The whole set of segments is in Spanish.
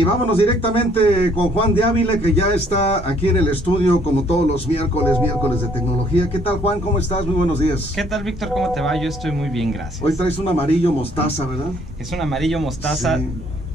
y vámonos directamente con Juan de Ávila, que ya está aquí en el estudio como todos los miércoles, miércoles de tecnología. ¿Qué tal, Juan? ¿Cómo estás? Muy buenos días. ¿Qué tal, Víctor? ¿Cómo te va? Yo estoy muy bien, gracias. Hoy traes un amarillo mostaza, ¿verdad? Es un amarillo mostaza Sí.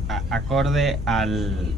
a- acorde al,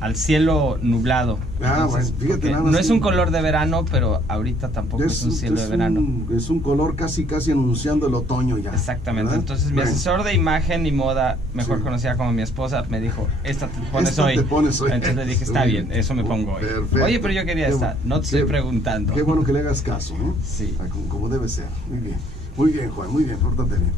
al cielo nublado. Ah, bueno, fíjate nada más no es un color de verano, pero ahorita tampoco es, un cielo es de verano. un- es un color casi, casi anunciando el otoño ya. Exactamente. ¿verdad? Entonces, mi asesor de imagen y moda, mejor Sí. conocida como mi esposa, me dijo: Esta te pones esta hoy. te pones hoy. Entonces le dije: Está bien, eso me pongo hoy. Perfecto. Oye, pero yo quería Qué esta. No te estoy preguntando. Qué bueno que le hagas caso, ¿eh? Sí. Ah, Como, como debe ser. Muy bien. Muy bien, Juan, muy bien, pórtate bien.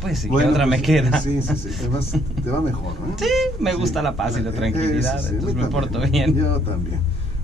Pues sí, ¿qué Bueno, otra me queda? Sí, sí, sí, te, vas- te va mejor, ¿no? Sí, me gusta la paz y la Eh, tranquilidad, sí, sí, entonces me también. porto bien. Yo también.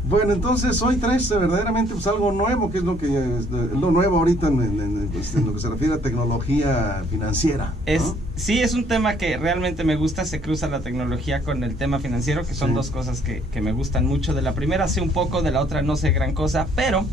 Bueno, entonces hoy traes eh, verdaderamente pues, algo nuevo, que es lo que es lo nuevo ahorita en, en- en, pues, en lo que se refiere a tecnología financiera. Es. Sí, es un tema que realmente me gusta, se cruza la tecnología con el tema financiero, que son Sí. dos cosas que, que me gustan mucho. De la primera sé un poco, de la otra no sé gran cosa, pero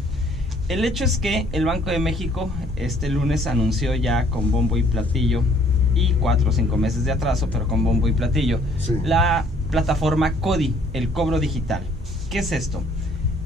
el hecho es que el Banco de México este lunes anunció ya con bombo y platillo, y cuatro o cinco meses de atraso, pero con bombo y platillo, Sí. la plataforma CODI, el cobro digital. ¿Qué es esto?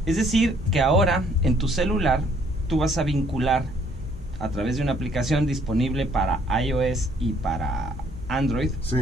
Es decir, que ahora en tu celular tú vas a vincular a través de una aplicación disponible para iOS y para Android, Sí,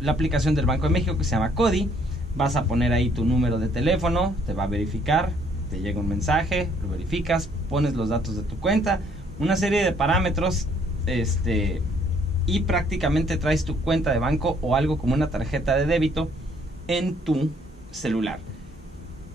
la aplicación del Banco de México que se llama CODI. Vas a poner ahí tu número de teléfono, te va a verificar, te llega un mensaje, lo verificas, pones los datos de tu cuenta, una serie de parámetros, este, y prácticamente traes tu cuenta de banco o algo como una tarjeta de débito en tu celular.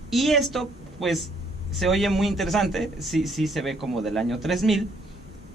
Y esto, pues, se oye muy interesante, sí, sí se ve como del año 3000.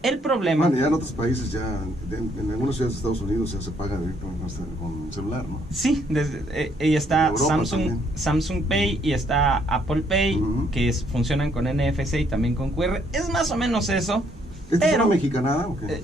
El problema... bueno, ya en otros países, ya en, en algunas ciudades de Estados Unidos ya se paga directamente con, con celular, ¿no? Sí, desde, eh, y está Samsung, también. Samsung Pay y está Apple Pay, que es- funcionan con NFC y también con QR. Es más o menos eso. ¿Esta es Pero- una mexicanada o qué? Eh,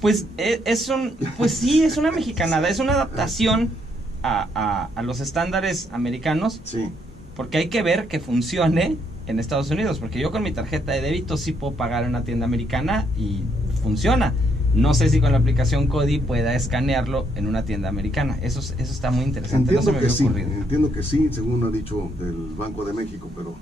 Pues eh, es un, pues sí, es una mexicanada, es una adaptación a, a- a los estándares americanos, sí. porque hay que ver que funcione en Estados Unidos, porque yo con mi tarjeta de débito sí puedo pagar en una tienda americana y funciona. No sé si con la aplicación CODI pueda escanearlo en una tienda americana. Eso, es- eso está muy interesante. no Entiendo se me que sí, ocurrido. entiendo que sí, según ha dicho del Banco de México, pero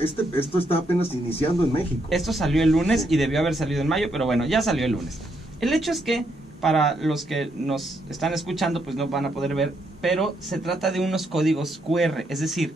este, esto está apenas iniciando en México. Esto salió el lunes Sí. y debió haber salido en mayo, pero bueno, ya salió el lunes. El hecho es que para los que nos están escuchando, pues no van a poder ver, pero se trata de unos códigos QR, es decir,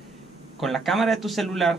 con la cámara de tu celular,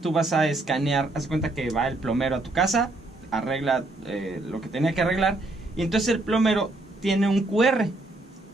tú vas a escanear, haz cuenta que va el plomero a tu casa, arregla eh, lo que tenía que arreglar, y entonces el plomero tiene un QR,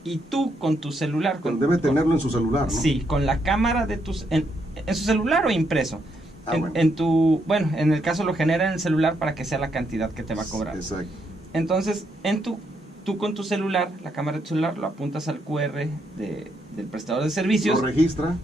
y tú con tu celular, con, Debe con- tenerlo en su celular, ¿no? Sí, con la cámara de tus... En, en su celular o impreso. Ah, en, bueno. en tu... Bueno, en el caso lo genera en el celular para que sea la cantidad que te va a cobrar. Exacto. Entonces, en tu, tú con tu celular, la cámara de tu celular, lo apuntas al QR de- del prestador de servicios Lo registra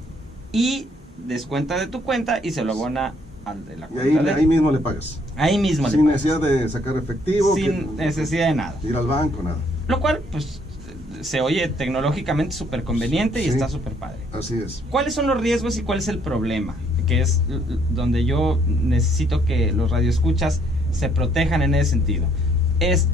y descuenta de tu cuenta y se lo abona al de la y ahí, cuenta de ahí mismo le pagas. Ahí mismo. le Sin pagas. necesidad de sacar efectivo. Sin que- necesidad de nada. Ir al banco, nada. Lo cual, pues, se oye tecnológicamente súper conveniente y está súper padre. Así es. ¿Cuáles son los riesgos y cuál es el problema? Que es donde yo necesito que los radioescuchas se protejan en ese sentido. Es,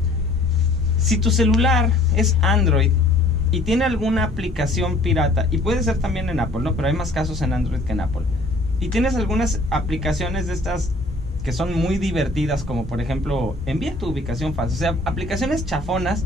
si tu celular es Android y tiene alguna aplicación pirata, y puede ser también en Apple, ¿no? Pero hay más casos en Android que en Apple. Y tienes algunas aplicaciones de estas que son muy divertidas, como por ejemplo, envía tu ubicación falsa. O sea, aplicaciones chafonas.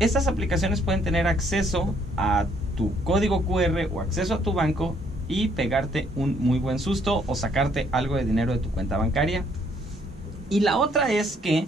Estas aplicaciones pueden tener acceso a tu código QR o acceso a tu banco y pegarte un muy buen susto o sacarte algo de dinero de tu cuenta bancaria. Y la otra es que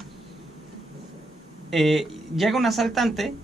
eh, llega un asaltante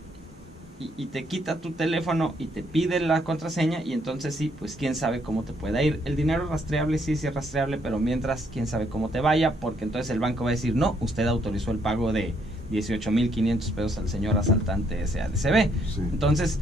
y, y te quita tu teléfono y te pide la contraseña y entonces sí, pues quién sabe cómo te pueda ir. El dinero rastreable sí, sí es rastreable, pero mientras quién sabe cómo te vaya, porque entonces el banco va a decir, no, usted autorizó el pago de 18.500 pesos al señor asaltante SADCB. Sí. Entonces,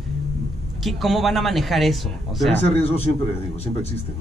¿qué- ¿cómo van a manejar eso? O Pero sea, ese riesgo siempre, digo, siempre existe, ¿no?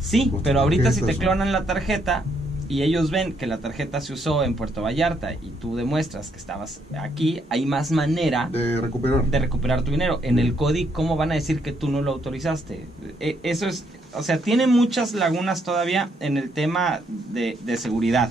Sí, pero ahorita si te clonan la tarjeta y ellos ven que la tarjeta se usó en Puerto Vallarta y tú demuestras que estabas aquí, hay más manera De recuperar. de recuperar tu dinero. En el CODI, ¿cómo van a decir que tú no lo autorizaste? Eh, Eso es, o sea, tiene muchas lagunas todavía en el tema de, de seguridad.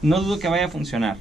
No dudo que vaya a funcionar.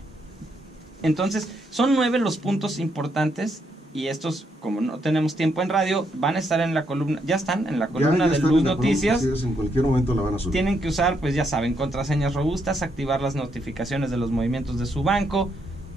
Entonces, son nueve los puntos importantes y estos, como no tenemos tiempo en radio, van a estar en la columna, ya están en la columna ya de Luz Noticias. en cualquier momento la van a subir. Tienen que usar, pues ya saben, contraseñas robustas, activar las notificaciones de los movimientos de su banco,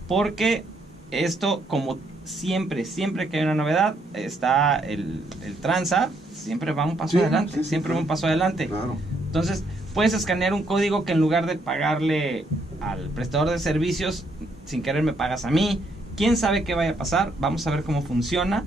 porque esto, como siempre, siempre que hay una novedad, está el, el tranza, siempre va un paso Sí, adelante, sí, sí, siempre va un paso adelante. Claro. Entonces, puedes escanear un código que en lugar de pagarle al prestador de servicios, sin querer me pagas a mí. ¿Quién sabe qué vaya a pasar? Vamos a ver cómo funciona.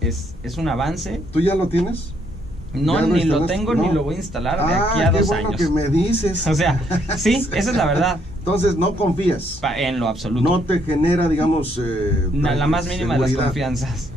Es, es un avance. ¿Tú ya lo tienes? No, ¿Ya lo ni lo tengo No. ni lo voy a instalar de ah, aquí a qué dos bueno años. que me dices. O sea, sí, esa es la verdad. Entonces no confías. En lo absoluto. No te genera, digamos... eh, la más mínima de las confianzas.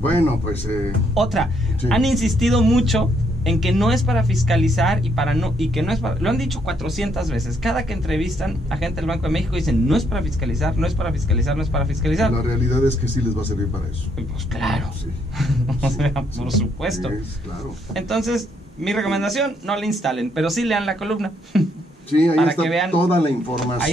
Bueno, pues... eh, Otra, Sí. han insistido mucho en que no es para fiscalizar y para no y que no es para lo han dicho 400 veces. Cada que entrevistan a gente del Banco de México dicen, "No es para fiscalizar, no es para fiscalizar, no es para fiscalizar." la realidad es que sí les va a servir para eso. Pues claro. Sí. O sea, por supuesto. Es, claro. Entonces, mi recomendación, no la instalen, pero sí lean la columna. Sí, ahí Para está que vean- toda la información. Ahí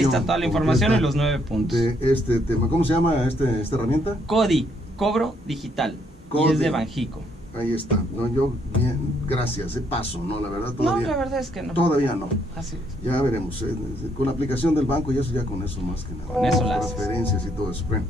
está toda la información y los nueve puntos. De este tema. ¿Cómo se llama este, esta herramienta? CODI, cobro digital. Y es de Banjico. Ahí está. No, yo, bien, gracias. De paso, no, la verdad todavía. No, la verdad es que no. Todavía no. Así es. Ya veremos. eh, con la aplicación del banco y eso ya con eso más que nada. Con eso la haces. Transferencias y todo eso. Bueno,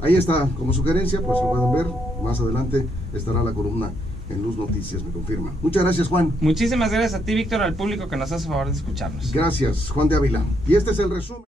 ahí está. Como sugerencia, pues lo pueden ver. Más adelante estará la columna en Luz Noticias, me confirma. Muchas gracias, Juan. Muchísimas gracias a ti, Víctor, al público que nos hace favor de escucharnos. Gracias, Juan de Ávila. Y este es el resumen.